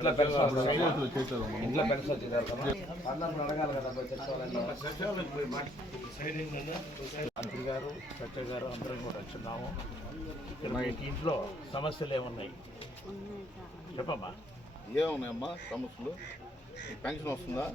ఇంట్లో పెన్షన్ వచ్చింది అందరిని అడగాలి కదా పోయి సచివాలయంలో మంత్రి గారు సత్య గారు అందరం కూడా వచ్చిన్నాము ఇక్కడ ఇంట్లో సమస్యలు ఏమున్నాయి? చెప్పమ్మా. ఏమున్నాయమ్మా సమస్యలు? పెన్షన్ వస్తుందా?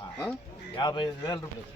ఆ? యాభై ఐదు వేల రూపాయలు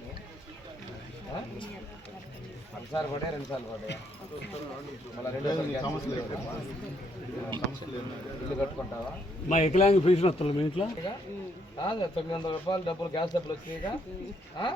ఒకసారి పడే రెండు సార్లు? ఇల్లు కట్టుకుంటావా? మా వికలాంగ పెన్షన్ వస్తుంది మీ ఇంట్లో? కాదు తొమ్మిది వందల రూపాయలు డబ్బులు గ్యాస్ డబ్బులు వచ్చినాయిగా ఆ?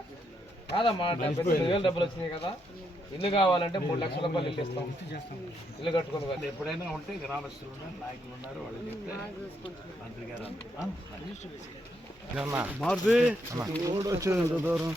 కాదమ్మా డెబ్బై తొమ్మిది వేలు డబ్బులు వచ్చినాయి కదా? ఇల్లు కావాలంటే మూడు లక్షల రూపాయలు ఇల్లు ఇస్తాం. ఇల్లు కట్టుకుని ఎప్పుడైనా ఉంటే గ్రామస్తులు ఉన్నారు నాయకులు ఉన్నారు వాళ్ళు చెప్తే మంత్రి గారు? మారుతి దూరం?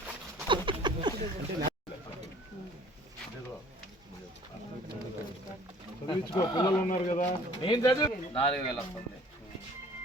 పిల్లలు ఉన్నారు కదా. నేను చదువు నాలుగు వేలు వస్తుంది.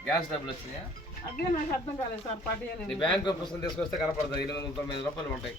గ్యాస్ డబ్బులు వచ్చినాయా? అదే నాకు అర్థం కాలేదు సార్ పట్టేయాలి నీ బ్యాంక్ పుస్తకం తీసుకొస్తే కనపడుతుంది ఎనిమిది వందల తొమ్మిది రూపాయలు ఉంటాయి.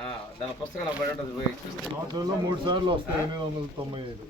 ఆ, దాని పుస్తకం పడి ఉంటుంది పోయి చూస్తే. సంవత్సరంలో మూడు సార్లు వస్తాయి ఎనిమిది వందల తొంభై ఐదు.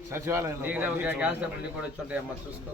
దగ్గర గ్యాస్ డబ్బులు కూడా వచ్చి ఉంటాయి అమ్మ చూసుకో.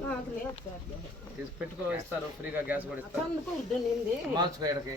పెట్టుకో ఇస్తారు ఫ్రీగా గ్యాస్ కూడా ఇస్తారు. మార్చుకో ఇక్కడికి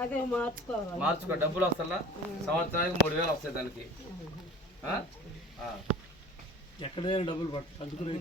అదే మార్చుకోవాలి. మార్చుకో డబ్బులు వస్తా సంవత్సరానికి మూడు వేలు వస్తాయి దానికి. ఆ? ఆ. ఎక్కడైనా డబ్బులు పట్టు అందుకుని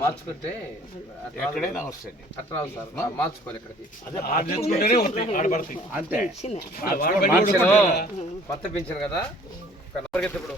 మార్చుకుంటే ఎక్కడైనా వస్తుంది అట్లా సార్. మార్చుకోవాలి ఇక్కడికి అంతే. కొత్త పింఛన్ కదా. ఒక నంబర్ ఎత్తు ఇప్పుడు.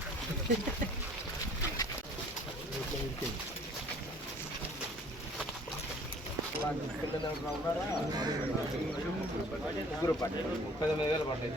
ముప్పై తొమ్మిది వేలు పడ్డాయి.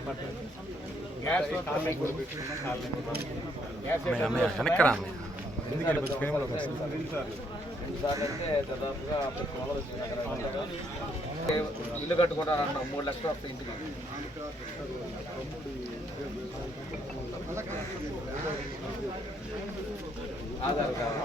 అక్కడ ఇల్లు కట్టుకుంటారన్న మూడు లక్షలు వస్తాయి ఇంటికి ఆధార్ కార్డు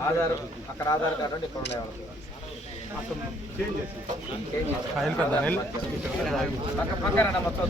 ఆధార్ అక్కడ ఆధార్ కార్డు అంటే ఇక్కడ ఉన్నాయి వాళ్ళకి. పెద్ద అనిల్ పక్క- కడితే మొత్తం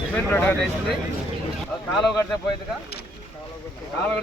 సిమెంట్ రోడ్ కాలువ కడితే పోయిందిగా కాలువ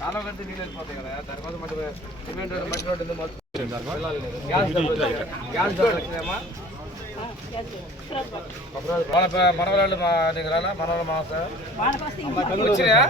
కాలువ కడితే నీళ్ళు వెళ్ళిపోతాయి కదా దానికోసం మట్టి సిమెంట్ మట్టి రోడ్డు ఉంది గ్యాస్ డబ్బులు వచ్చాయి. గ్యాస్ వచ్చినాయమ్మా వాళ్ళ మనవరాళ్ళు మా దగ్గర రాలా? మనవరాళ్ళు మా వచ్చినాయా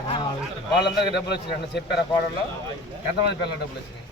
వాళ్ళందరికీ డబ్బులు వచ్చినాయి చెప్పారా కోడల్లో ఎంతమంది పిల్లల డబ్బులు వచ్చినాయి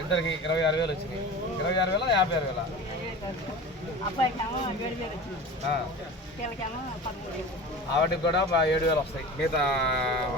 ఇద్దరికి ఇరవై ఆరు వేలు వచ్చినాయి ఇరవై ఆరు వేల యాభై ఆరు వేల అబ్బాయికేమో ఏడు వేలు వచ్చింది. పిల్లకేమో పదమూడు వేలు. ఆవిడకి కూడా ఏడు వేలు వస్తాయి. మిగతా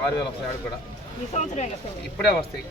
ఆరు వేలు వస్తాయి ఆవిడకి కూడా. ఈ కదా ఇప్పుడే వస్తాయి.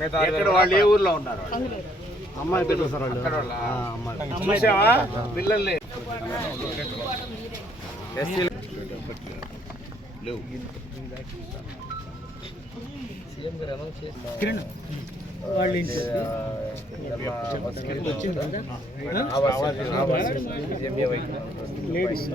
మిగతా ఆరు ఇక్కడ వేలు వాళ్ళు ఏ ఊర్లో ఉన్నారు? అందులో. అమ్మాయి పిల్లలు సార్ వాళ్ళు. చూసావా? ఎస్సీ లేవు. సీఎం గారు అనౌన్స్ చేసిన లేడీస్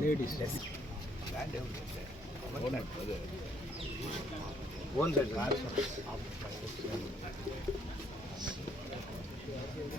లేడీస్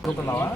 చూస్తున్నావా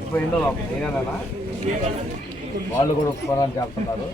ఇప్పుడు ఎన్నో లోపల వాళ్ళు కూడా ఒప్పుకోవాలని చెప్తున్నారు.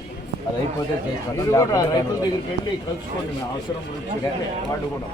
అది అయిపోతే చేసి కూడా రైతుల దగ్గరికి వెళ్ళి కలుసుకోండి మీ అవసరం గురించి వాళ్ళు కూడా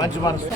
మంచి మనసు.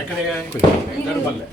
ఎక్కడ జరుమల్లె.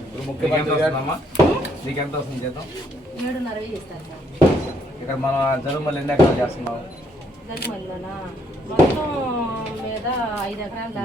ఇప్పుడు ముఖ్యమంత్రి గారు? నీకు ఎంత వస్తుంది చేద్దాం ఇక్కడ మన జరుమల్లి ఎన్ని ఎకరాలు చేస్తున్నాం మీద ఐదు ఎకరాల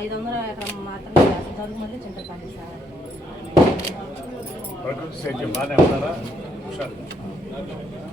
ఐదు వందల ఎకరం మాత్రమే జగమల్లి చింతపల్లి సార్.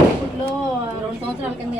ఇప్పట్లో రెండు సంవత్సరాల కింద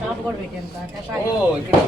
షాప్ కూడా పెట్టాను సార్. ఓ కషాయం ఇక్కడ.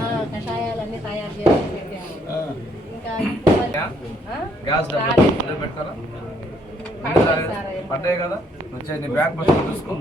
ఆ, కషాయాలన్నీ తయారు చేసి పెట్టాము ఇంకా పడ్డాయి కదా? వచ్చే నీ బ్యాంక్ పుస్తకం చూసుకో.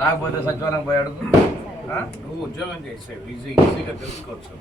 రాకపోతే సచివాలయం పోయి అడుగు? నువ్వు ఉద్యోగం చేసే ఈజీ ఈజీగా తెలుసుకోవచ్చు.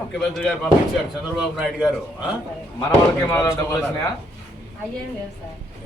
ముఖ్యమంత్రి గారు పంపించారు చంద్రబాబు నాయుడు గారు ఆ? మన వాళ్ళకి మన డబ్బులు వచ్చినాయా?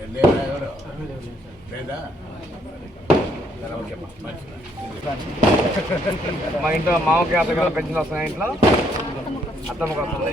లేదు. మా ఇంట్లో మామకి అత్తగారు పెన్షన్ వస్తున్నాయి ఇంట్లో? అత్తమ్మకి వస్తుంది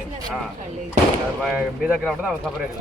మా- దగ్గర ఉంటుంది అవి సపరేట్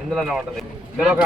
ఇందులోనే ఉంటుంది. మీరు ఒక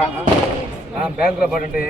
ఆ, బ్యాంకులో పడి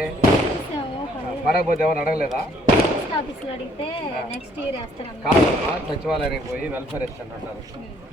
పడకపోతే ఎవరు అడగలేదా? పోస్ట్ ఆఫీస్లో అడిగితే నెక్స్ట్ ఇయర్ వేస్తారన్న కాదమ్మా సచివాలయానికి పోయి వెల్ఫేర్ ఇస్తాను అంటారు.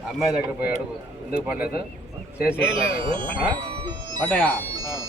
అమ్మాయి దగ్గర పోయి అడుగు ఎందుకు పడలేదు? చేసి? పడ్డాయా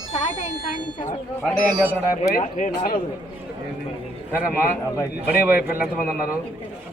స్టార్ట్ అయిన కాడి నుంచి అసలు పడ్డాయి ఏం చేస్తున్నాడు ఆ అబ్బాయి? సరేమ్మా బడి పోయి పిల్లలు ఎంతమంది ఉన్నారు?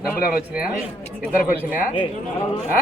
డబ్బులు ఏమైనా వచ్చినాయా? ఇద్దరికి వచ్చినాయా? ఆ?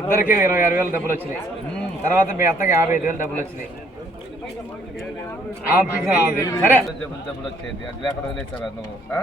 ఇద్దరికి ఇరవై ఆరు వేలు డబ్బులు వచ్చినాయి. తర్వాత మీ అత్తకి యాభై ఐదు వేలు డబ్బులు వచ్చినాయి. వచ్చేది అది లేకుండా వదిలేసావు కదా నువ్వు ఆ?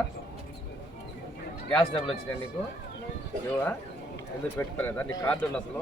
గ్యాస్ డబ్బులు వచ్చినాయి నీకు నువ్వా ఎందుకు పెట్టుకోలేదా నీ కార్డు ఉంది అసలు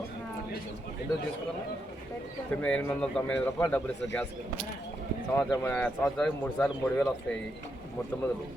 ఎందుకు తీసుకున్నావు తొమ్మిది ఎనిమిది వందల తొంభై ఐదు రూపాయలు డబ్బులు ఇస్తారు గ్యాస్ సంవత్సరం సంవత్సరానికి మూడు సార్లు మూడు వేలు వస్తాయి మూడు తొమ్మిదిలు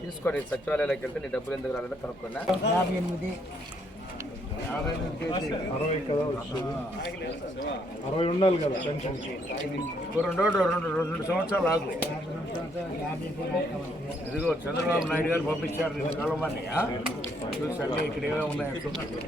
తీసుకోండి సచివాలయాలకు వెళ్తే నీ డబ్బులు ఎందుకు రాలేదో కనుక్కున్నా అరవై కదా వచ్చింది అరవై ఉండాలి కదా పెన్షన్ రెండు రెండు రెండు సంవత్సరాలు ఆగు ఇదిగో చంద్రబాబు నాయుడు గారు పంపించారు నిన్న కలవమని ఆ? చూసండి ఇక్కడ ఏమేమి ఉన్నాయి చూడండి.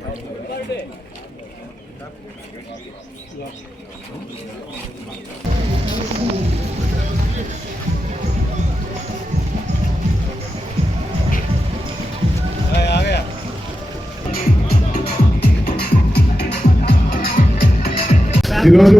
ఈరోజు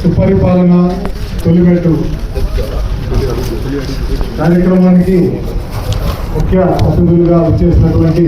సుపరిపాలన తొలిమెట్టు కార్యక్రమానికి ముఖ్య అతిథులుగా వచ్చేసినటువంటి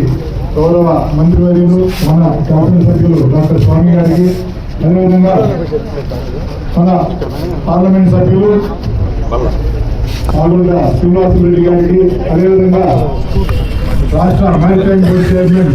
గౌరవ మంత్రివర్యులు మన శాసన సభ్యులు డాక్టర్ స్వామి గారికి అదేవిధంగా మన పార్లమెంట్ సభ్యులు పాల్గొండ శ్రీనివాసరెడ్డి గారికి అదేవిధంగా రాష్ట్ర మ్యారిటైమ్ బోర్డు చైర్మన్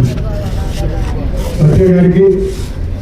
సత్య గారికి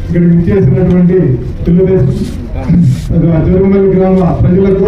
ఇక్కడ విచ్చేసినటువంటి తెలుగుదేశం జరుగుమల్లి గ్రామ ప్రజలకు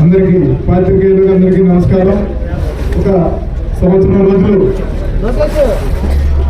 అందరికీ పాత్రికేయులకు అందరికీ నమస్కారం. ఒక సంవత్సరం రోజులు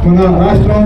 మన రాష్ట్రం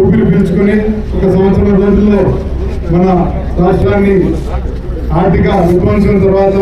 ఊపిరి పీల్చుకుని ఒక సంవత్సరం రోజుల్లో మన రాష్ట్రాన్ని ఆర్థిక విధ్వంసం తర్వాత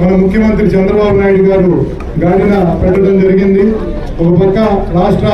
మన ముఖ్యమంత్రి చంద్రబాబు నాయుడు గారు గాడిన పెట్టడం జరిగింది. ఒక పక్క రాష్ట్ర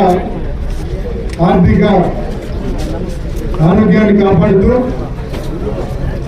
ఆర్థిక ఆరోగ్యాన్ని కాపాడుతూ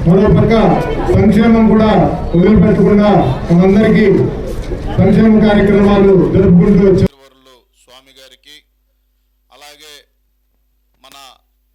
మరో పక్క సంక్షేమం కూడా వదిలిపెట్టకుండా మనందరికీ సంక్షేమ కార్యక్రమాలు జరుపుకుంటూ వచ్చారు స్వామి గారికి అలాగే మన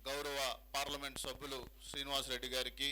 గౌరవ పార్లమెంట్ సభ్యులు శ్రీనివాసరెడ్డి గారికి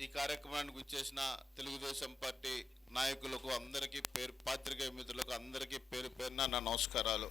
ఈ కార్యక్రమానికి వచ్చేసిన తెలుగుదేశం పార్టీ నాయకులకు అందరికీ పేరు పాత్రికేయ మిత్రులకు అందరికీ పేరు పేరున నా నమస్కారాలు.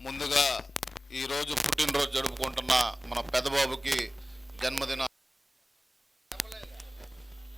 ముందుగా ఈరోజు పుట్టినరోజు జరుపుకుంటున్న మన పెదబాబుకి జన్మదిన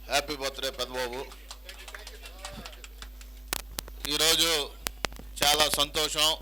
హ్యాపీ బర్త్డే పెదబాబు. ఈరోజు చాలా సంతోషం.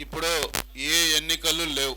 ఇప్పుడు ఏ ఎన్నికలు లేవు.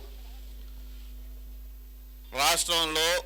రాష్ట్రంలో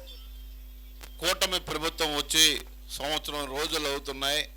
కూటమి ప్రభుత్వం వచ్చి సంవత్సరం రోజులు అవుతున్నాయి.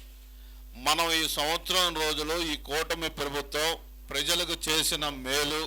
మనం ఈ సంవత్సరం రోజులు ఈ కూటమి ప్రభుత్వం ప్రజలకు చేసిన మేలు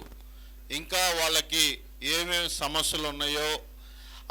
ఇంకా వాళ్ళకి ఏమేమి సమస్యలు ఉన్నాయో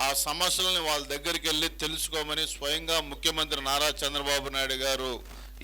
ఆ సమస్యలని వాళ్ళ దగ్గరికి వెళ్ళి తెలుసుకోమని స్వయంగా ముఖ్యమంత్రి నారా చంద్రబాబు నాయుడు గారు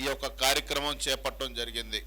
ఈ యొక్క కార్యక్రమం చేపట్టడం జరిగింది.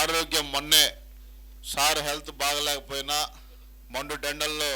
ఆరోగ్యం మొన్నే సార్ హెల్త్ బాగలేకపోయినా మండు డెండల్లో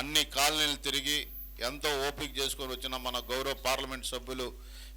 అన్ని కాలనీలు తిరిగి ఎంతో ఓపిక చేసుకొని వచ్చిన మన గౌరవ పార్లమెంట్ సభ్యులు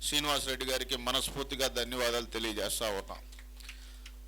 శ్రీనివాసరెడ్డి గారికి మనస్ఫూర్తిగా ధన్యవాదాలు తెలియజేస్తా ఉన్నాం.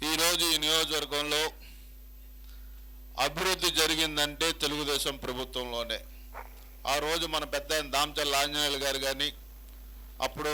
ఈరోజు ఈ నియోజకవర్గంలో అభివృద్ధి జరిగిందంటే తెలుగుదేశం ప్రభుత్వంలోనే. ఆ రోజు మన పెద్ద ఆయన దామచల్ల ఆంజనేయులు గారు కానీ అప్పుడు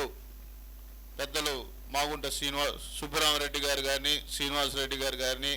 పెద్దలు మాగుంట శ్రీనివాస్ సుబ్బరామరెడ్డి గారు కానీ శ్రీనివాసరెడ్డి గారు కానీ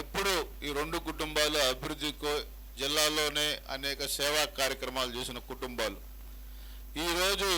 ఎప్పుడు ఈ రెండు కుటుంబాలు అభివృద్ధికి జిల్లాలోనే అనేక సేవా కార్యక్రమాలు చేసిన కుటుంబాలు. ఈరోజు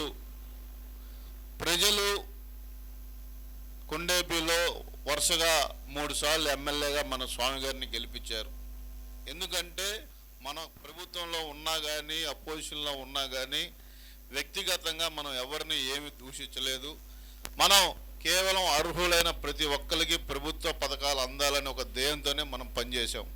ప్రజలు కొండేపిలో వరుసగా మూడు సార్లు ఎమ్మెల్యేగా మన స్వామి గారిని గెలిపించారు. ఎందుకంటే మన ప్రభుత్వంలో ఉన్నా కానీ అపోజిషన్లో ఉన్నా కానీ వ్యక్తిగతంగా మనం ఎవరిని ఏమి దూషించలేదు. మనం కేవలం అర్హులైన ప్రతి ఒక్కరికి ప్రభుత్వ పథకాలు అందాలని ఒక ధ్యేయంతోనే మనం పనిచేసాం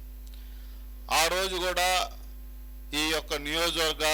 ఆ రోజు కూడా ఈ యొక్క నియోజకవర్గ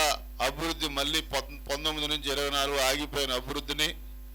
అభివృద్ధి మళ్ళీ పంతొమ్మిది నుంచి ఇరవై నాలుగు ఆగిపోయిన అభివృద్ధిని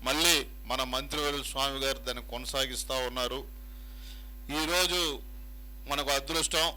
మళ్ళీ మన మంత్రివర్యుల స్వామి గారు దాన్ని కొనసాగిస్తూ ఉన్నారు. ఈరోజు మనకు అదృష్టం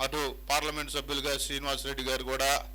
అటు పార్లమెంట్ సభ్యులుగా శ్రీనివాసరెడ్డి గారు కూడా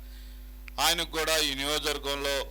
ఆయనకు కూడా ఈ నియోజకవర్గంలో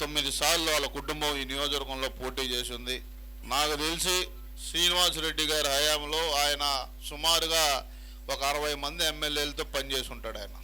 తొమ్మిది సార్లు వాళ్ళ కుటుంబం ఈ నియోజకవర్గంలో పోటీ చేసింది. నాకు తెలిసి శ్రీనివాసరెడ్డి గారి హయాంలో ఆయన సుమారుగా ఒక అరవై మంది ఎమ్మెల్యేలతో పనిచేసి ఉంటాడు ఆయన.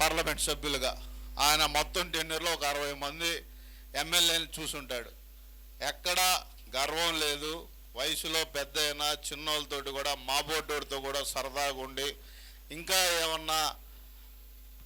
పార్లమెంట్ సభ్యులుగా. ఆయన మొత్తం టెన్యూర్లో ఒక అరవై మంది ఎమ్మెల్యేని చూసుంటాడు. ఎక్కడా గర్వం లేదు. వయసులో పెద్ద అయినా చిన్నోళ్ళతోటి కూడా మా బోర్డుతో కూడా సరదాగా ఉండి ఇంకా ఏమన్నా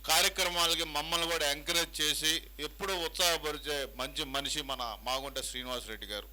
కార్యక్రమాలకి మమ్మల్ని కూడా ఎంకరేజ్ చేసి ఎప్పుడూ ఉత్సాహపరిచే మంచి మనిషి మన మాగుంట శ్రీనివాసరెడ్డి గారు.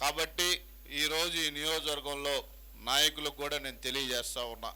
కాబట్టి ఈరోజు ఈ నియోజకవర్గంలో నాయకులకు కూడా నేను తెలియజేస్తూ ఉన్నా.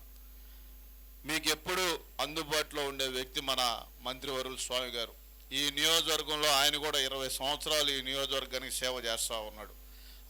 మీకు ఎప్పుడు అందుబాటులో ఉండే వ్యక్తి మన మంత్రివరులు స్వామి గారు. ఈ నియోజకవర్గంలో ఆయన కూడా ఇరవై సంవత్సరాలు ఈ నియోజకవర్గానికి సేవ చేస్తూ ఉన్నాడు.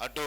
అటు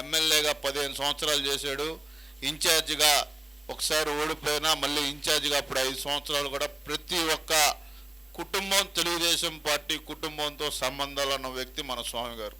ఎమ్మెల్యేగా పదిహేను సంవత్సరాలు చేశాడు. ఇన్ఛార్జిగా ఒకసారి ఓడిపోయినా మళ్ళీ ఇన్ఛార్జిగా అప్పుడు ఐదు సంవత్సరాలు కూడా ప్రతి ఒక్క కుటుంబం తెలుగుదేశం పార్టీ కుటుంబంతో సంబంధాలు ఉన్న వ్యక్తి మన స్వామి గారు.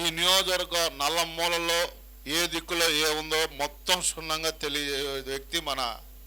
ఈ నియోజకవర్గ నల్ల మూలలో ఏ దిక్కులో ఏ ఉందో మొత్తం క్షుణ్ణంగా తెలియ వ్యక్తి మన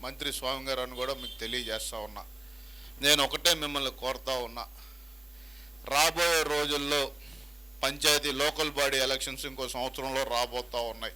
మంత్రి స్వామి గారు అని కూడా మీకు తెలియజేస్తా ఉన్నా. నేను ఒకటే మిమ్మల్ని కోరుతా ఉన్నా. రాబోయే రోజుల్లో పంచాయతీ లోకల్ బాడీ ఎలక్షన్స్ ఇంకో సంవత్సరంలో రాబోతా ఉన్నాయి.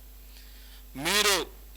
మీరు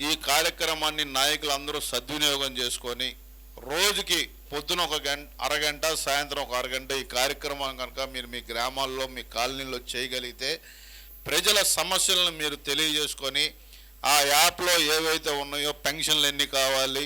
ఈ కార్యక్రమాన్ని నాయకులందరూ సద్వినియోగం చేసుకొని రోజుకి పొద్దున ఒక గంట అరగంట సాయంత్రం ఒక అరగంట ఈ కార్యక్రమం కనుక మీరు మీ గ్రామాల్లో మీ కాలనీలో చేయగలిగితే ప్రజల సమస్యలను మీరు తెలియజేసుకొని ఆ యాప్లో ఏవైతే ఉన్నాయో పెన్షన్లు ఎన్ని కావాలి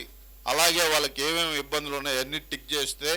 అలాగే వాళ్ళకి ఏమేమి ఇబ్బందులు ఉన్నాయో అన్ని టిక్ చేస్తే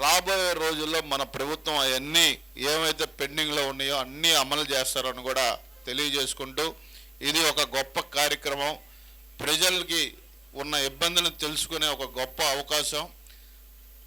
రాబోయే రోజుల్లో మన ప్రభుత్వం అవన్నీ ఏమైతే పెండింగ్లో ఉన్నాయో అన్నీ అమలు చేస్తారని కూడా తెలియజేసుకుంటూ ఇది ఒక గొప్ప కార్యక్రమం. ప్రజలకి ఉన్న ఇబ్బందులను తెలుసుకునే ఒక గొప్ప అవకాశం.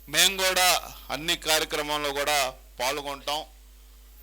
మేము కూడా అన్ని కార్యక్రమాల్లో కూడా పాల్గొంటాం.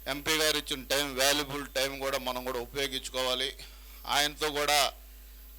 ఎంపీ గారు ఇచ్చిన టైం వాల్యుబుల్ టైం కూడా మనం కూడా ఉపయోగించుకోవాలి. ఆయనతో కూడా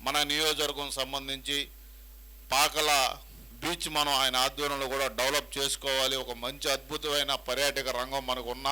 మన నియోజకవర్గం సంబంధించి పాకల బీచ్ మనం ఆయన ఆధ్వర్యంలో కూడా డెవలప్ చేసుకోవాలి. ఒక మంచి అద్భుతమైన పర్యాటక రంగం మనకు ఉన్న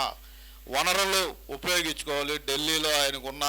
వనరులు ఉపయోగించుకోవాలి. ఢిల్లీలో ఆయనకున్న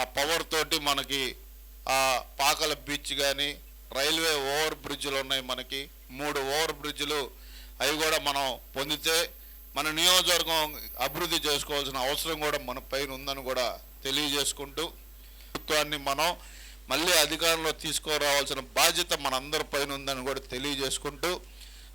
ఆ పవర్ తోటి మనకి ఆ పాకల బీచ్ కానీ రైల్వే ఓవర్ బ్రిడ్జ్లు ఉన్నాయి మనకి. మూడు ఓవర్ బ్రిడ్జ్లు అవి కూడా మనం పొందితే మన నియోజకవర్గం అభివృద్ధి చేసుకోవాల్సిన అవసరం కూడా మన పైన ఉందని కూడా తెలియజేసుకుంటూ ప్రభుత్వాన్ని మనం మళ్ళీ అధికారంలో తీసుకురావాల్సిన బాధ్యత మనందరి పైన ఉందని కూడా తెలియజేసుకుంటూ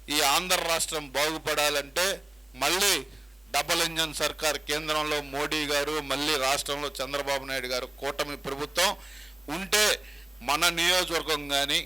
ఈ ఆంధ్ర రాష్ట్రం బాగుపడాలంటే మళ్ళీ డబల్ ఇంజన్ సర్కార్ కేంద్రంలో మోడీ గారు మళ్ళీ రాష్ట్రంలో చంద్రబాబు నాయుడు గారు కూటమి ప్రభుత్వం ఉంటే మన నియోజకవర్గం కానీ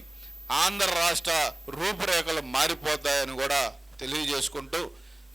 ఆంధ్ర రాష్ట్ర రూపురేఖలు మారిపోతాయని కూడా తెలియజేసుకుంటూ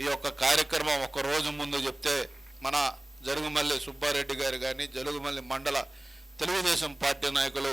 ఈ యొక్క కార్యక్రమం ఒక రోజు ముందు చెప్తే మన జరుగుమల్లి సుబ్బారెడ్డి గారు కానీ జరుగుమల్లి మండల తెలుగుదేశం పార్టీ నాయకులు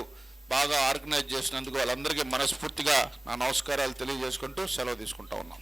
బాగా ఆర్గనైజ్ చేసినందుకు వాళ్ళందరికీ మనస్ఫూర్తిగా నా నమస్కారాలు తెలియజేసుకుంటూ సెలవు తీసుకుంటా ఉన్నాం.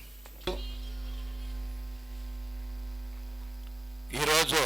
ఈరోజు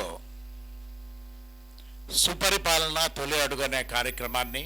సుపరిపాలన తొలి అడుగు అనే కార్యక్రమాన్ని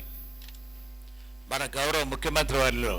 మన గౌరవ ముఖ్యమంత్రి వారిలో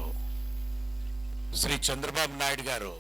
శ్రీ చంద్రబాబు నాయుడు గారు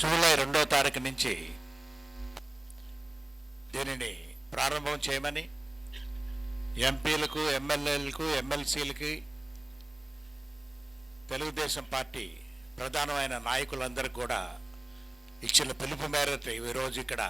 జూలై రెండో తారీఖు నుంచి దీనిని ప్రారంభం చేయమని ఎంపీలకు ఎమ్మెల్యేలకు ఎమ్మెల్సీలకి తెలుగుదేశం పార్టీ ప్రధానమైన నాయకులందరికీ కూడా ఇచ్చిన పిలుపు మేరకు ఈరోజు ఇక్కడ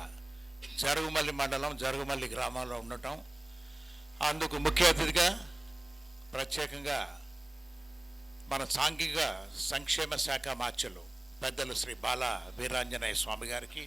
జరుగుమల్లి మండలం జరుగుమల్లి గ్రామంలో ఉండటం. అందుకు ముఖ్య అతిథిగా ప్రత్యేకంగా మన సాంఘిక సంక్షేమ శాఖ మార్చులు పెద్దలు శ్రీ బాల వీరాంజనేయ స్వామి గారికి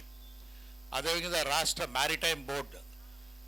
అదేవిధంగా రాష్ట్ర మ్యారిటైమ్ బోర్డు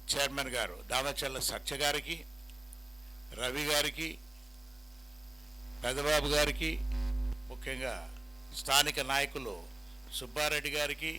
చైర్మన్ గారు దామచల్ల సత్య గారికి రవి గారికి పెదబాబు గారికి ముఖ్యంగా స్థానిక నాయకులు సుబ్బారెడ్డి గారికి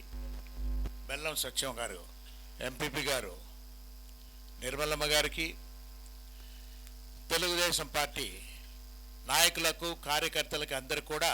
బెల్లం సత్యం గారు ఎంపీపీ గారు నిర్మలమ్మ గారికి తెలుగుదేశం పార్టీ నాయకులకు కార్యకర్తలకు అందరు కూడా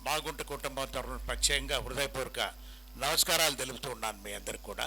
మాగుంట కుటుంబం తరఫున ప్రత్యేకంగా హృదయపూర్వక నమస్కారాలు తెలుపుతూ ఉన్నాను మీ అందరికి కూడా.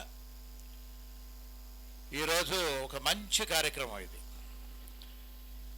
ఈరోజు ఒక మంచి కార్యక్రమం ఇది.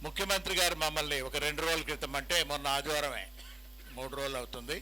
ముఖ్యమంత్రి గారు మమ్మల్ని ఒక రెండు రోజుల క్రితం అంటే మొన్న ఆదివారమే మూడు రోజులు అవుతుంది.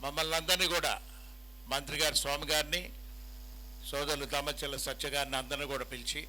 మమ్మల్ని అందరినీ కూడా మంత్రి గారు స్వామి గారిని సోదరులు దామచల్ల సత్య గారిని అందరినీ కూడా పిలిచి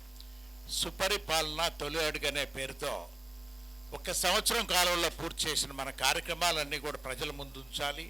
సుపరిపాలన తొలి అడుగు అనే పేరుతో ఒక సంవత్సరం కాలంలో పూర్తి చేసిన మన కార్యక్రమాలన్నీ కూడా ప్రజల ముందు ఉంచాలి.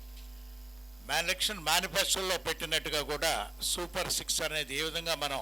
ఎలక్షన్ మేనిఫెస్టోలో పెట్టినట్టుగా కూడా సూపర్ సిక్స్ అనేది ఏ విధంగా మనం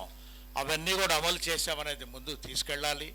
అవన్నీ కూడా అమలు చేశామనేది ముందు తీసుకెళ్ళాలి.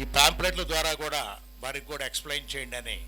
ఈ పాంప్లెట్ల ద్వారా కూడా వారికి కూడా ఎక్స్ప్లెయిన్ చేయండి అని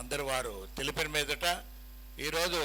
అందరు వారు తెలిపిన మీదట ఈరోజు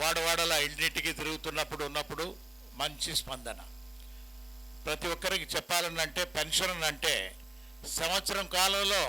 వాడవాడల ఇంటింటికి తిరుగుతున్నప్పుడు ఉన్నప్పుడు మంచి స్పందన. ప్రతి ఒక్కరికి చెప్పాలనంటే పెన్షన్ అంటే సంవత్సరం కాలంలో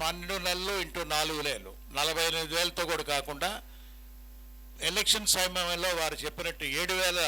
పన్నెండు నెలలు ఇంటూ నాలుగు వేలు నలభై ఎనిమిది వేలతో కూడా కాకుండా ఎలక్షన్ సమయంలో వారు చెప్పినట్టు ఏడు వేల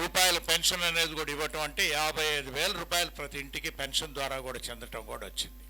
రూపాయల పెన్షన్ అనేది కూడా ఇవ్వటం అంటే యాభై ఐదు వేల రూపాయలు ప్రతి ఇంటికి పెన్షన్ ద్వారా కూడా చెందటం కూడా వచ్చింది.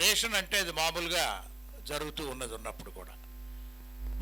రేషన్ అంటే ఇది మామూలుగా జరుగుతూ ఉన్నది ఉన్నప్పుడు కూడా.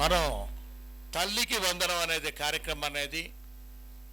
మనం తల్లికి వందనం అనేది కార్యక్రమం అనేది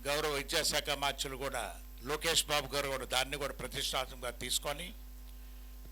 గౌరవ విద్యాశాఖ మార్చులు కూడా లోకేష్ బాబు గారు కూడా దాన్ని కూడా ప్రతిష్టాత్మకంగా తీసుకొని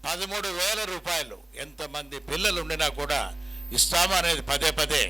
పదమూడు వేల రూపాయలు ఎంతమంది పిల్లలు ఉండినా కూడా ఇస్తాము అనేది పదే పదే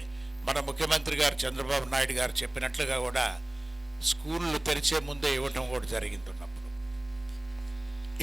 మన ముఖ్యమంత్రి గారు చంద్రబాబు నాయుడు గారు చెప్పినట్లుగా కూడా స్కూళ్ళు తెరిచే ముందే ఇవ్వటం కూడా జరిగింది ఉన్నప్పుడు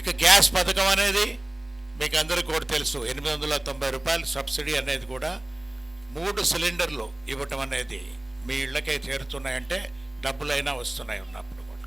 ఇక గ్యాస్ పథకం అనేది మీకు అందరికీ కూడా తెలుసు ఎనిమిది వందల తొంభై రూపాయలు సబ్సిడీ అనేది కూడా మూడు సిలిండర్లు ఇవ్వటం అనేది మీ ఇళ్ళకే చేరుతున్నాయంటే డబ్బులైనా వస్తున్నాయి ఉన్నప్పుడు కూడా.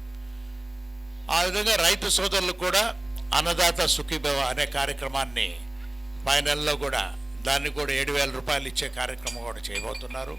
ఆ విధంగా రైతు సోదరులకు కూడా అన్నదాత సుఖీభవ అనే కార్యక్రమాన్ని పై నెలలో కూడా దాన్ని కూడా ఏడు వేల రూపాయలు ఇచ్చే కార్యక్రమం కూడా చేయబోతున్నారు.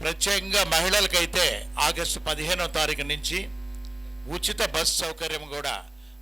ప్రత్యేకంగా మహిళలకైతే ఆగస్టు పదిహేనో తారీఖు నుంచి ఉచిత బస్ సౌకర్యం కూడా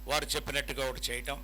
వారు చెప్పినట్టుగా ఒకటి చేయటం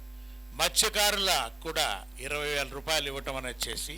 మత్స్యకారుల కూడా ఇరవై వేల రూపాయలు ఇవ్వటం అనేది చేసి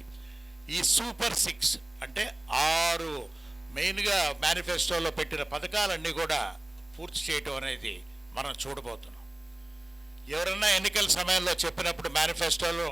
ఈ సూపర్ సిక్స్ అంటే ఆరు మెయిన్గా మేనిఫెస్టోలో పెట్టిన పథకాలన్నీ కూడా పూర్తి చేయటం అనేది మనం చూడబోతున్నాం. ఎవరన్నా ఎన్నికల సమయంలో చెప్పినప్పుడు మేనిఫెస్టోలో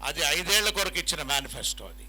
అది ఐదేళ్ళ కొరకు ఇచ్చిన మేనిఫెస్టో అది.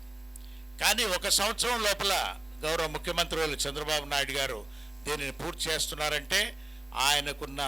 కానీ ఒక సంవత్సరం లోపల గౌరవ ముఖ్యమంత్రి వాళ్ళు చంద్రబాబు నాయుడు గారు దీనిని పూర్తి చేస్తున్నారంటే ఆయనకున్న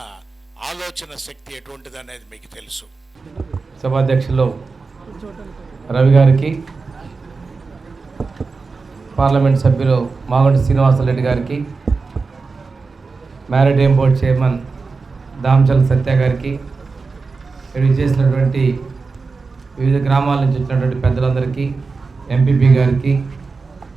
ఆలోచన శక్తి ఎటువంటిది అనేది మీకు తెలుసు. సభాధ్యక్షులు రవి గారికి పార్లమెంట్ సభ్యులు మాగుంటి శ్రీనివాసరెడ్డి గారికి maritime board chairman Damachal Satya గారికి ఇక్కడ చేసినటువంటి వివిధ గ్రామాల నుంచి వచ్చినటువంటి పెద్దలందరికీ ఎంపీపీ గారికి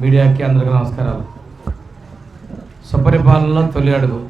మీడియాకి అందరికీ నమస్కారాలు. సుపరిపాలనలో తొలి అడుగు.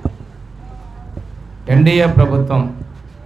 ఎన్డీఏ ప్రభుత్వం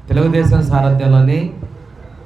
తెలుగుదేశం సారథ్యంలోని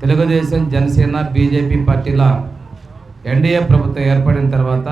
తెలుగుదేశం జనసేన బీజేపీ పార్టీల ఎన్డీఏ ప్రభుత్వం ఏర్పడిన తర్వాత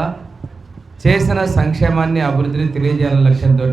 చేసిన సంక్షేమాన్ని అభివృద్ధిని తెలియజేయాలనే లక్ష్యంతో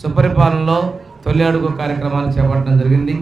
సుపరిపాలనలో తొలి అడుగు కార్యక్రమాలు చేపట్టడం జరిగింది.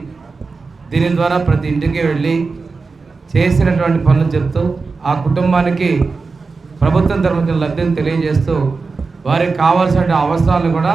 దీని ద్వారా ప్రతి ఇంటికి వెళ్ళి చేసినటువంటి పనులు చెప్తూ ఆ కుటుంబానికి ప్రభుత్వం తరఫున లబ్ధిని తెలియజేస్తూ వారికి కావాల్సిన అవసరాలు కూడా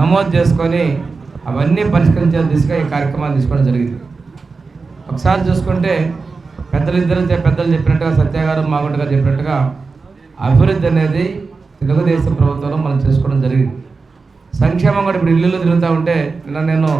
నమోదు చేసుకొని అవన్నీ పరిష్కరించే దిశగా ఈ కార్యక్రమాన్ని తీసుకోవడం జరిగింది. ఒకసారి చూసుకుంటే పెద్దలు ఇద్దరు పెద్దలు చెప్పినట్టుగా సత్య గారు మాగుంట గారు చెప్పినట్టుగా అభివృద్ధి అనేది తెలుగుదేశం ప్రభుత్వంలో మనం చేసుకోవడం జరిగింది. సంక్షేమం కూడా ఇప్పుడు ఇల్లు తిరుగుతూ ఉంటే నిన్న నేను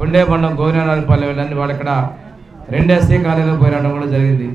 కొండేబండం గోవినారాయణపల్లి వెళ్ళండి వాళ్ళు ఇక్కడ రెండేసీ కాలేజీలో పోయి కూడా జరిగింది.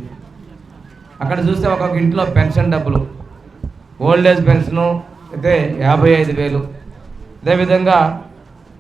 అక్కడ చూస్తే ఒక్కొక్క ఇంట్లో పెన్షన్ డబ్బులు ఓల్డ్ ఏజ్ పెన్షను అయితే యాభై ఐదు వేలు. అదేవిధంగా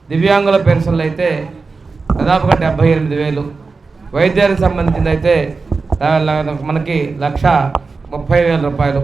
దివ్యాంగుల పెన్షన్లు అయితే దాదాపుగా డెబ్బై ఎనిమిది వేలు. వైద్యానికి సంబంధించింది అయితే మనకి లక్ష ముప్పై వేల రూపాయలు.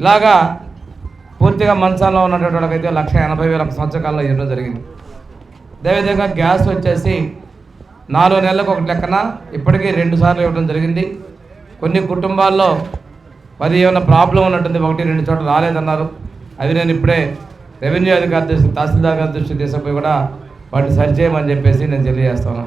ఇలాగా పూర్తిగా మంచాల్లో ఉన్నటువంటి వాళ్ళకైతే లక్ష ఎనభై వేల ఒక ఇవ్వడం జరిగింది. అదేవిధంగా గ్యాస్ వచ్చేసి నాలుగు నెలలకు ఒక లెక్కన ఇప్పటికీ రెండు సార్లు ఇవ్వడం జరిగింది. కొన్ని కుటుంబాల్లో మరి ఏమైనా ప్రాబ్లం ఉన్నట్టుంది ఒకటి రెండు చోట్ల రాలేదన్నారు. అవి నేను ఇప్పుడే రెవెన్యూ అధికారి దృష్టి తహసీల్దార్ గారి దృష్టి తీసుకుపోయి కూడా వాటిని సరిచేయమని చెప్పేసి నేను తెలియజేస్తాను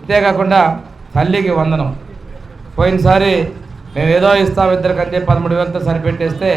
అంతేకాకుండా తల్లికి వందనం. పోయినసారి మేము ఏదో ఇస్తాం ఇద్దరికి అంటే పదమూడు వేలతో సరిపెట్టేస్తే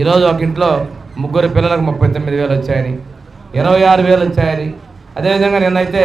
ఈరోజు ఒక ఇంట్లో ముగ్గురు పిల్లలకు ముప్పై తొమ్మిది వేలు వచ్చాయని ఇరవై ఆరు వేలు వచ్చాయని అదేవిధంగా నిన్నైతే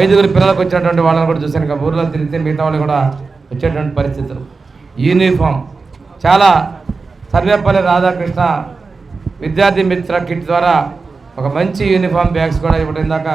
ఐదుగురు పిల్లలకు వచ్చినటువంటి వాళ్ళని కూడా చూశాను. ఇంకా ఊర్లో తిరిగితే మిగతా వాళ్ళు కూడా వచ్చేటువంటి పరిస్థితులు. యూనిఫామ్. చాలా సర్వేపల్లి రాధాకృష్ణ విద్యార్థి మిత్ర కిట్ ద్వారా ఒక మంచి యూనిఫామ్ బ్యాగ్స్ కూడా ఇప్పుడు ఇందాక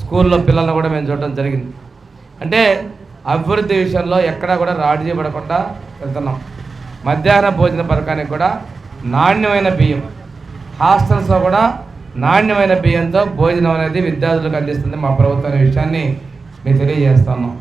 స్కూల్లో పిల్లల్ని కూడా మేము చూడడం జరిగింది. అంటే అభివృద్ధి విషయంలో ఎక్కడా కూడా రాజీ పడకుండా వెళ్తున్నాం. మధ్యాహ్న భోజన పథకానికి కూడా నాణ్యమైన బియ్యం. హాస్టల్స్లో కూడా నాణ్యమైన బియ్యంతో భోజనం అనేది విద్యార్థులకు అందిస్తుంది మా ప్రభుత్వం అనే విషయాన్ని మీకు తెలియజేస్తున్నాం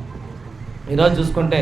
ఈరోజు చూసుకుంటే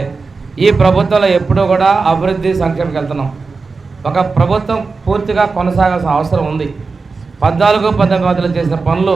ఈ ప్రభుత్వంలో ఎప్పుడూ కూడా అభివృద్ధి సంక్షేమకి వెళ్తున్నాం. ఒక ప్రభుత్వం పూర్తిగా కొనసాగాల్సిన అవసరం ఉంది. పద్నాలుగు పద్దెనిమిది వందలు చేసిన పనులు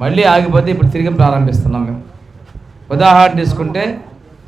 మళ్ళీ ఆగిపోతే ఇప్పుడు తిరిగి ప్రారంభిస్తున్నాం మేము. ఉదాహరణ తీసుకుంటే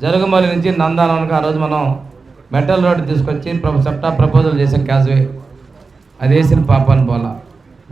జరుగుమల్లి నుంచి నందానవనికి ఆ రోజు మనం మెటల్ రోడ్డు తీసుకొచ్చి ప్రభు సెప్టా ప్రపోజల్ చేసాం క్యాజ్వే. అది వేసిన పాపాన్ని పోలా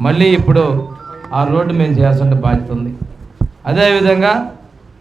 మళ్ళీ ఇప్పుడు ఆ రోడ్డు మేము చేయాల్సిన బాధ్యత ఉంది. అదేవిధంగా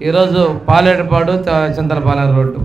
ఈరోజు పాలేటపాడు చింతలపాలెం రోడ్డు.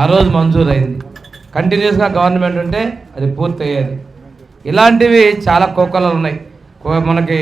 ఆ రోజు మంజూరు అయింది కంటిన్యూస్గా గవర్నమెంట్ ఉంటే అది పూర్తయ్యేది. ఇలాంటివి చాలా కోకలు ఉన్నాయి. మనకి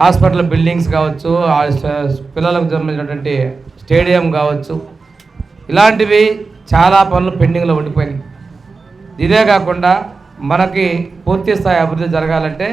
హాస్పిటల్ బిల్డింగ్స్ కావచ్చు పిల్లలకు సంబంధించినటువంటి స్టేడియం కావచ్చు ఇలాంటివి చాలా పనులు పెండింగ్లో ఉండిపోయినాయి. ఇదే కాకుండా మనకి పూర్తి స్థాయి అభివృద్ధి జరగాలంటే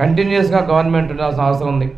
కంటిన్యూస్గా గవర్నమెంట్ ఉండాల్సిన అవసరం ఉంది.